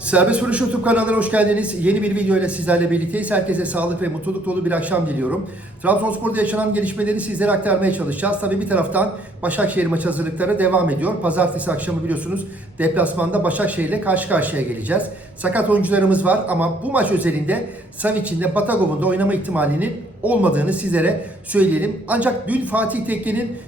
Serbest Vuruş YouTube kanalına hoş geldiniz. Yeni bir video ile sizlerle birlikteyiz. Herkese sağlık ve mutluluk dolu bir akşam diliyorum. Trabzonspor'da yaşanan gelişmeleri sizlere aktarmaya çalışacağız. Tabii bir taraftan Başakşehir maç hazırlıkları devam ediyor. Pazartesi akşamı biliyorsunuz deplasmanda Başakşehir ile karşı karşıya geleceğiz. Sakat oyuncularımız var ama bu maç özelinde Savic'in de Batagov'un da oynama ihtimalinin olmadığını sizlere söyleyelim. Ancak dün Fatih Tekke'nin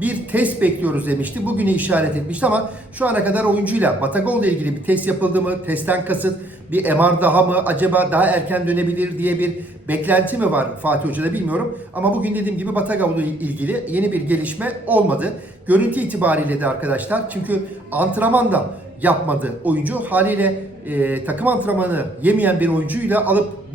bir test bekliyoruz demişti. Bugünü işaret etmişti ama şu ana kadar oyuncuyla Batagov ile ilgili bir test yapıldı mı? Testten kasıt bir MR daha mı? Acaba daha erken dönebilir diye bir beklenti mi var Fatih Hoca'da bilmiyorum. Ama bugün dediğim gibi Batagov ile ilgili yeni bir gelişme olmadı. Görüntü itibariyle de arkadaşlar çünkü antrenmanda yapmadı oyuncu. Haliyle e, takım antrenmanı yemeyen bir oyuncuyla alıp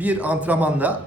bir antrenmanla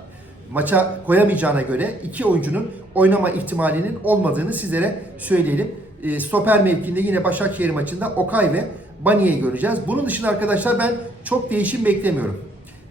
maça koyamayacağına göre iki oyuncunun oynama ihtimalinin olmadığını sizlere söyleyelim. E, stoper mevkinde yine Başakşehir maçında Okay ve Baniye'yi göreceğiz. Bunun dışında arkadaşlar ben çok değişim beklemiyorum.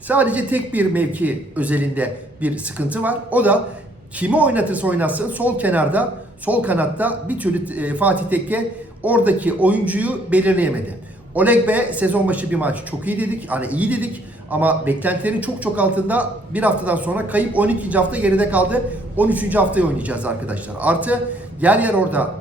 Sadece tek bir mevki özelinde bir sıkıntı var. O da kimi oynatırsa oynatsın sol kenarda, sol kanatta bir türlü e, Fatih Tekke oradaki oyuncuyu belirleyemedi. Oleg Bey sezon başı bir maç çok iyi dedik. Hani iyi dedik ama beklentilerin çok çok altında bir haftadan sonra kayıp 12. hafta geride kaldı. 13. haftayı oynayacağız arkadaşlar. Artı yer yer orada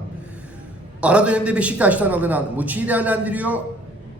ara dönemde Beşiktaş'tan alınan Muçi'yi değerlendiriyor.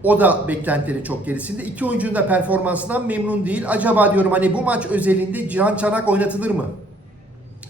O da beklentilerin çok gerisinde. İki oyuncunun da performansından memnun değil. Acaba diyorum hani bu maç özelinde Cihan Çanak oynatılır mı?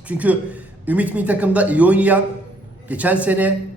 Çünkü Ümit Milli takımda iyi oynayan, geçen sene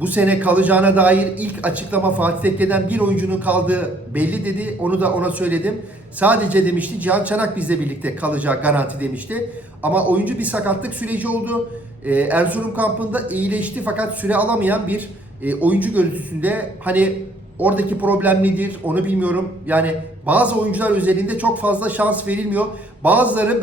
bu sene kalacağına dair ilk açıklama Fatih Tekke'den bir oyuncunun kaldığı belli dedi. Onu da ona söyledim. Sadece demişti Cihan Çanak bizle birlikte kalacağı garanti demişti. Ama oyuncu bir sakatlık süreci oldu. Ee, Erzurum kampında iyileşti fakat süre alamayan bir e, oyuncu görüntüsünde hani oradaki problem nedir onu bilmiyorum. Yani bazı oyuncular özelinde çok fazla şans verilmiyor. Bazıları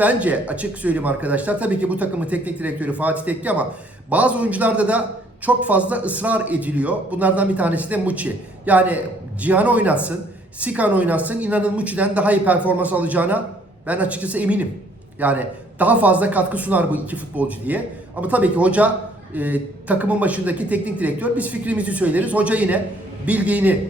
bence açık söyleyeyim arkadaşlar. Tabii ki bu takımın teknik direktörü Fatih Tekke ama bazı oyuncularda da çok fazla ısrar ediliyor. Bunlardan bir tanesi de Muçi. Yani Cihan oynatsın, Sikan oynatsın. İnanın Muçi'den daha iyi performans alacağına ben açıkçası eminim. Yani daha fazla katkı sunar bu iki futbolcu diye. Ama tabii ki hoca e, takımın başındaki teknik direktör. Biz fikrimizi söyleriz. Hoca yine bildiğini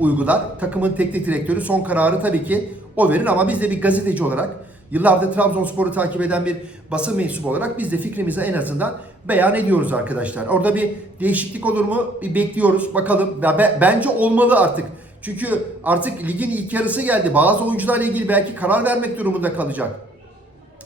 uygular. Takımın teknik direktörü son kararı tabii ki o verir ama biz de bir gazeteci olarak Yıllardır Trabzonspor'u takip eden bir basın mensubu olarak biz de fikrimizi en azından beyan ediyoruz arkadaşlar. Orada bir değişiklik olur mu? Bir bekliyoruz. Bakalım. Bence olmalı artık. Çünkü artık ligin ilk yarısı geldi. Bazı oyuncularla ilgili belki karar vermek durumunda kalacak.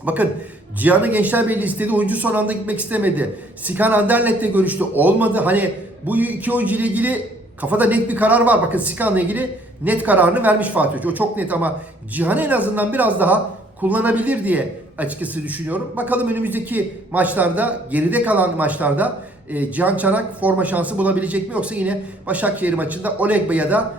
Bakın Cihan'ı Gençler Birliği istedi. Oyuncu son anda gitmek istemedi. Sikan Anderlet'le görüştü. Olmadı. Hani bu iki oyuncu ile ilgili kafada net bir karar var. Bakın Sikan'la ilgili net kararını vermiş Fatih Hoca. O çok net ama Cihan'ı en azından biraz daha kullanabilir diye açıkçası düşünüyorum. Bakalım önümüzdeki maçlarda, geride kalan maçlarda e, Cihan Çanak forma şansı bulabilecek mi yoksa yine Başakşehir maçında Oleg Bey ya da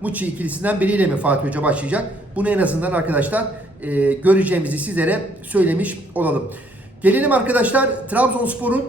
Muçi ikilisinden biriyle mi Fatih Hoca başlayacak? Bunu en azından arkadaşlar e, göreceğimizi sizlere söylemiş olalım. Gelelim arkadaşlar Trabzonspor'un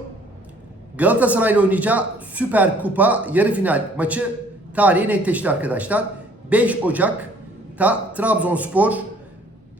Galatasaray'la oynayacağı Süper Kupa yarı final maçı tarihi netleşti arkadaşlar. 5 Ocak'ta Trabzonspor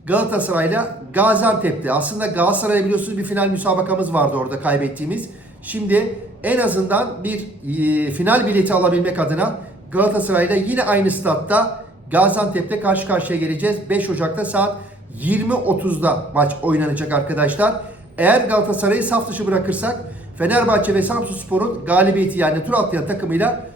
Galatasaray'la Gaziantep'te. Aslında Galatasaray'la biliyorsunuz bir final müsabakamız vardı orada kaybettiğimiz. Şimdi en azından bir e, final bileti alabilmek adına Galatasaray'la yine aynı statta Gaziantep'te karşı karşıya geleceğiz. 5 Ocak'ta saat 20.30'da maç oynanacak arkadaşlar. Eğer Galatasaray'ı saf dışı bırakırsak Fenerbahçe ve Samsunspor'un galibiyeti yani tur atlayan takımıyla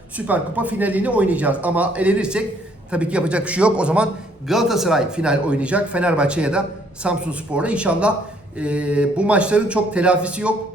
Süper Kupa finalini oynayacağız. Ama elenirsek tabii ki yapacak bir şey yok. O zaman Galatasaray final oynayacak. Fenerbahçe ya da Samsunspor'la. İnşallah e, bu maçların çok telafisi yok.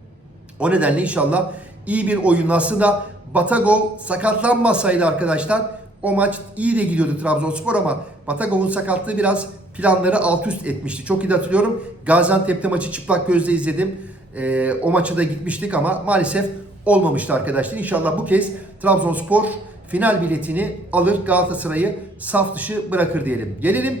O nedenle inşallah iyi bir oyun. Aslında Batagov sakatlanmasaydı arkadaşlar o maç iyi de gidiyordu Trabzonspor ama Batagov'un sakatlığı biraz planları alt üst etmişti. Çok iyi hatırlıyorum. Gaziantep'te maçı çıplak gözle izledim. Ee, o maça da gitmiştik ama maalesef olmamıştı arkadaşlar. İnşallah bu kez Trabzonspor final biletini alır Galatasaray'ı saf dışı bırakır diyelim. Gelelim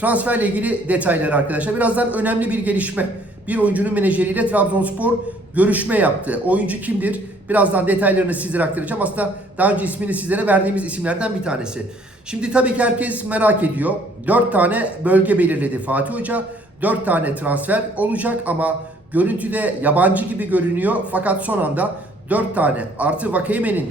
transferle ilgili detaylara arkadaşlar. Birazdan önemli bir gelişme. Bir oyuncunun menajeriyle Trabzonspor görüşme yaptı. Oyuncu kimdir? Birazdan detaylarını sizlere aktaracağım. Aslında daha önce ismini sizlere verdiğimiz isimlerden bir tanesi. Şimdi tabii ki herkes merak ediyor. 4 tane bölge belirledi Fatih Hoca. 4 tane transfer olacak ama görüntüde yabancı gibi görünüyor. Fakat son anda 4 tane artı Vakayemen'in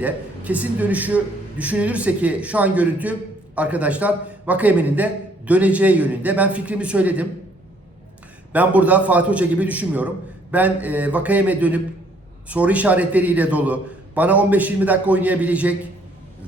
de kesin dönüşü düşünülürse ki şu an görüntü arkadaşlar Vakayemen'in de döneceği yönünde. Ben fikrimi söyledim. Ben burada Fatih Hoca gibi düşünmüyorum. Ben e, Vakayeme dönüp soru işaretleriyle dolu, bana 15-20 dakika oynayabilecek,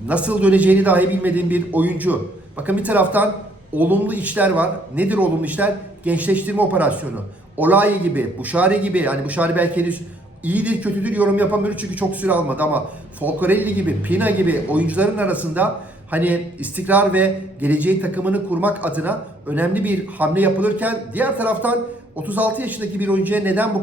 nasıl döneceğini dahi bilmediğim bir oyuncu. Bakın bir taraftan olumlu işler var. Nedir olumlu işler? Gençleştirme operasyonu. Olay gibi, Buşari gibi, yani Buşari belki henüz iyidir kötüdür yorum yapamıyoruz çünkü çok süre almadı ama Folcorelli gibi, Pina gibi oyuncuların arasında hani istikrar ve geleceğin takımını kurmak adına önemli bir hamle yapılırken diğer taraftan 36 yaşındaki bir oyuncuya neden bu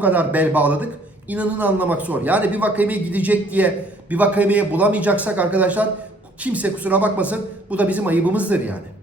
kadar bel bağladık? İnanın anlamak zor. Yani bir Vakayeme'ye gidecek diye bir Vakayeme'ye bulamayacaksak arkadaşlar kimse kusura bakmasın bu da bizim ayıbımızdır yani.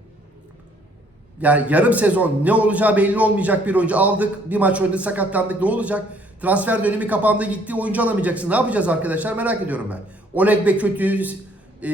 Yani yarım sezon ne olacağı belli olmayacak bir oyuncu aldık. Bir maç oynadı sakatlandık ne olacak? Transfer dönemi kapandı gitti oyuncu alamayacaksın. Ne yapacağız arkadaşlar merak ediyorum ben. Oleg be kötü, e,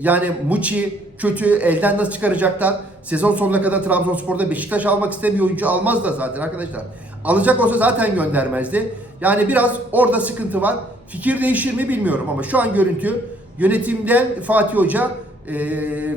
yani Muçi kötü elden nasıl çıkaracaklar? Sezon sonuna kadar Trabzonspor'da Beşiktaş almak istemiyor oyuncu almaz da zaten arkadaşlar. Alacak olsa zaten göndermezdi. Yani biraz orada sıkıntı var. Fikir değişir mi bilmiyorum ama şu an görüntü yönetimden Fatih Hoca e,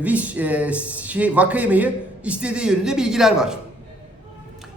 Viş, e, şey, Vakayeme'yi istediği yönünde bilgiler var.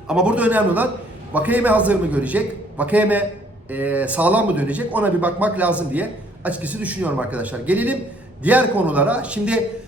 Ama burada önemli olan Vakayeme hazır mı görecek? Vakayeme e, sağlam mı dönecek? Ona bir bakmak lazım diye açıkçası düşünüyorum arkadaşlar. Gelelim diğer konulara. Şimdi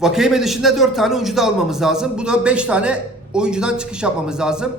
Vakayeme dışında 4 tane oyuncu da almamız lazım. Bu da 5 tane oyuncudan çıkış yapmamız lazım.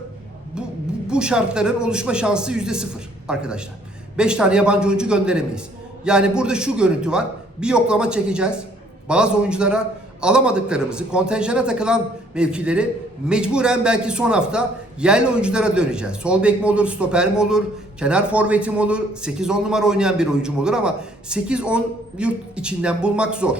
Bu, bu, bu şartların oluşma şansı %0 arkadaşlar. 5 tane yabancı oyuncu gönderemeyiz. Yani burada şu görüntü var. Bir yoklama çekeceğiz. Bazı oyunculara alamadıklarımızı, kontenjana takılan mevkileri mecburen belki son hafta yerli oyunculara döneceğiz. Sol bek mi olur, stoper mi olur, kenar forveti mi olur, 8-10 numara oynayan bir oyuncu mu olur ama 8-10 yurt içinden bulmak zor.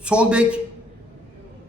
Sol bek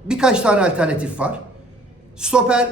birkaç tane alternatif var. Stoper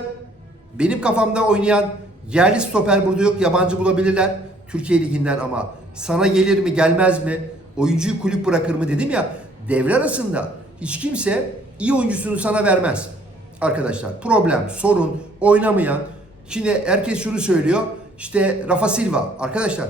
benim kafamda oynayan yerli stoper burada yok. Yabancı bulabilirler. Türkiye Ligi'nden ama sana gelir mi gelmez mi? Oyuncuyu kulüp bırakır mı dedim ya. Devre arasında hiç kimse iyi oyuncusunu sana vermez. Arkadaşlar problem, sorun, oynamayan. Şimdi herkes şunu söylüyor. İşte Rafa Silva. Arkadaşlar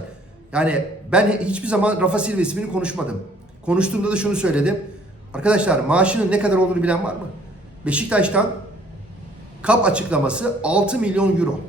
yani ben hiçbir zaman Rafa Silva ismini konuşmadım. Konuştuğumda da şunu söyledim. Arkadaşlar maaşının ne kadar olduğunu bilen var mı? Beşiktaş'tan kap açıklaması 6 milyon euro.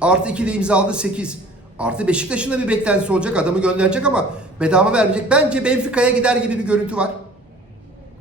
Artı 2 de imzaladı 8. Artı Beşiktaş'ın da bir beklentisi olacak. Adamı gönderecek ama bedava vermeyecek. Bence Benfica'ya gider gibi bir görüntü var.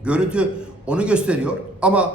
Görüntü onu gösteriyor. Ama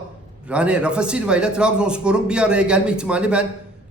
yani Rafa Silva ile Trabzonspor'un bir araya gelme ihtimali ben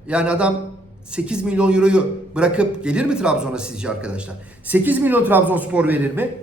yani adam 8 milyon euroyu bırakıp gelir mi Trabzon'a sizce arkadaşlar? 8 milyon Trabzonspor verir mi?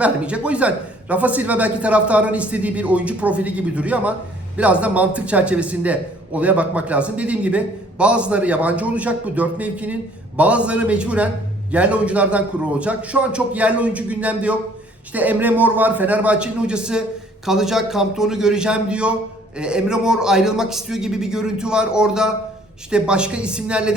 Vermeyecek. O yüzden Rafa Silva belki taraftarın istediği bir oyuncu profili gibi duruyor ama biraz da mantık çerçevesinde olaya bakmak lazım. Dediğim gibi bazıları yabancı olacak bu dört mevkinin. Bazıları mecburen yerli oyunculardan kurulu olacak. Şu an çok yerli oyuncu gündemde yok. İşte Emre Mor var. Fenerbahçe'nin hocası kalacak. Kampton'u göreceğim diyor. Ee, Emre Mor ayrılmak istiyor gibi bir görüntü var orada. İşte başka isimlerle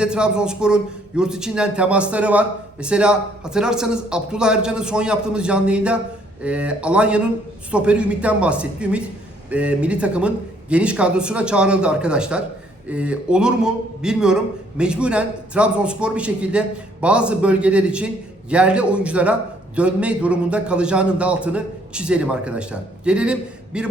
de Trabzonspor'un yurt içinden temasları var. Mesela hatırlarsanız Abdullah Ercan'ın son yaptığımız canlı yayında e, Alanya'nın stoperi Ümit'ten bahsetti. Ümit e, milli takımın geniş kadrosuna çağrıldı arkadaşlar. E, olur mu bilmiyorum. Mecburen Trabzonspor bir şekilde bazı bölgeler için yerli oyunculara dönme durumunda kalacağının da altını çizelim arkadaşlar. Gelelim bir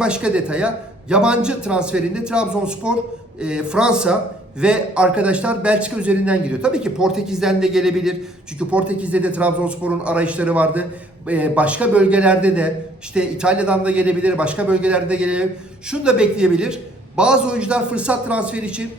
başka detaya. Yabancı transferinde Trabzonspor e, Fransa ve arkadaşlar Belçika üzerinden gidiyor. Tabii ki Portekiz'den de gelebilir. Çünkü Portekiz'de de Trabzonspor'un arayışları vardı. Ee, başka bölgelerde de işte İtalya'dan da gelebilir, başka bölgelerde de gelebilir. Şunu da bekleyebilir. Bazı oyuncular fırsat transferi için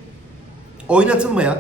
oynatılmayan,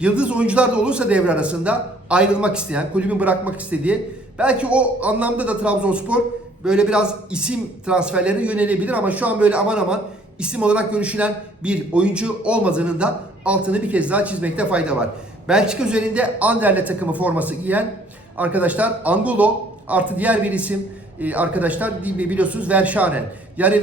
yıldız oyuncular da olursa devre arasında ayrılmak isteyen, kulübün bırakmak istediği belki o anlamda da Trabzonspor böyle biraz isim transferlerine yönelebilir ama şu an böyle aman aman isim olarak görüşülen bir oyuncu olmadığının da altını bir kez daha çizmekte fayda var. Belçika üzerinde Anderle takımı forması giyen arkadaşlar Angulo artı diğer bir isim e, arkadaşlar biliyorsunuz Verscharen. Yari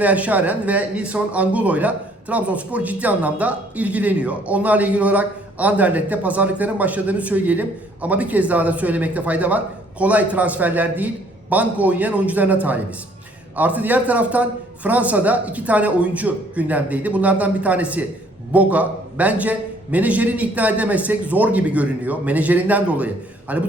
Verscharen ve Nilson Angulo ile Trabzonspor ciddi anlamda ilgileniyor. Onlarla ilgili olarak Anderlet'te pazarlıkların başladığını söyleyelim. Ama bir kez daha da söylemekte fayda var. Kolay transferler değil, banko oynayan oyuncularına talibiz. Artı diğer taraftan Fransa'da iki tane oyuncu gündemdeydi. Bunlardan bir tanesi Boga. Bence menajerini ikna edemezsek zor gibi görünüyor. Menajerinden dolayı. Hani bu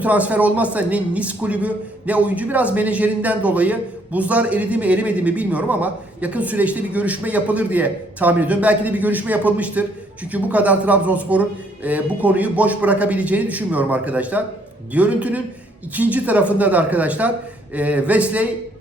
transfer olmazsa ne Nice kulübü ne oyuncu biraz menajerinden dolayı Buzlar eridi mi erimedi mi bilmiyorum ama yakın süreçte bir görüşme yapılır diye tahmin ediyorum. Belki de bir görüşme yapılmıştır. Çünkü bu kadar Trabzonspor'un e, bu konuyu boş bırakabileceğini düşünmüyorum arkadaşlar. Görüntünün ikinci tarafında da arkadaşlar e, Wesley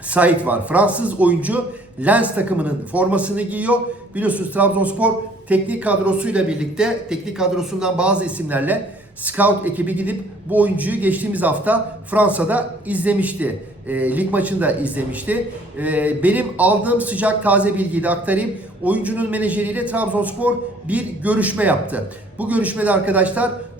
Sait var. Fransız oyuncu Lens takımının formasını giyiyor. Biliyorsunuz Trabzonspor teknik kadrosuyla birlikte teknik kadrosundan bazı isimlerle scout ekibi gidip bu oyuncuyu geçtiğimiz hafta Fransa'da izlemişti. E, lig maçında izlemişti. E, benim aldığım sıcak taze bilgiyi de aktarayım. Oyuncunun menajeriyle Trabzonspor bir görüşme yaptı. Bu görüşmede arkadaşlar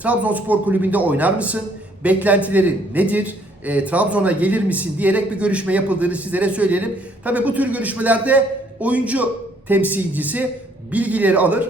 Trabzonspor kulübünde oynar mısın? Beklentilerin nedir? e, Trabzon'a gelir misin diyerek bir görüşme yapıldığını sizlere söyleyelim. Tabi bu tür görüşmelerde oyuncu temsilcisi bilgileri alır,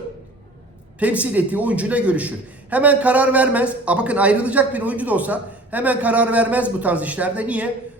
temsil ettiği oyuncuyla görüşür. Hemen karar vermez. A bakın ayrılacak bir oyuncu da olsa hemen karar vermez bu tarz işlerde. Niye?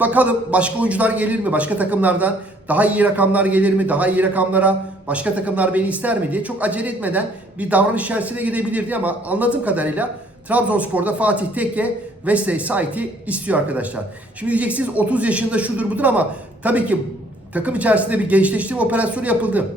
Bakalım başka oyuncular gelir mi? Başka takımlardan daha iyi rakamlar gelir mi? Daha iyi rakamlara başka takımlar beni ister mi diye çok acele etmeden bir davranış içerisine girebilirdi ama anladığım kadarıyla Trabzonspor'da Fatih Tekke Wesley Sait'i istiyor arkadaşlar. Şimdi diyeceksiniz 30 yaşında şudur budur ama tabii ki takım içerisinde bir gençleştirme operasyonu yapıldı.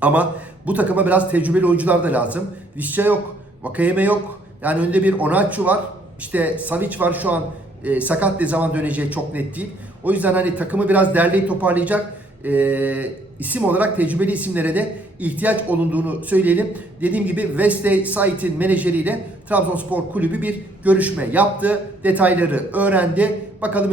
Ama bu takıma biraz tecrübeli oyuncular da lazım. Visca yok, Vakayeme yok. Yani önde bir Onaçu var. İşte Savic var şu an e, sakat ne zaman döneceği çok net değil. O yüzden hani takımı biraz derleyip toparlayacak e, isim olarak tecrübeli isimlere de ihtiyaç olunduğunu söyleyelim. Dediğim gibi Wesley Sait'in menajeriyle Trabzonspor Kulübü bir görüşme yaptı. Detayları öğrendi. Bakalım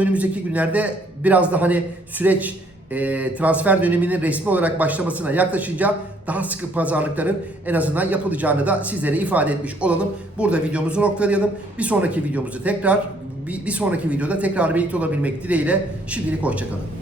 önümüzdeki günlerde biraz da hani süreç e, transfer döneminin resmi olarak başlamasına yaklaşınca daha sıkı pazarlıkların en azından yapılacağını da sizlere ifade etmiş olalım. Burada videomuzu noktalayalım. Bir sonraki videomuzu tekrar bir, bir sonraki videoda tekrar birlikte olabilmek dileğiyle şimdilik hoşçakalın.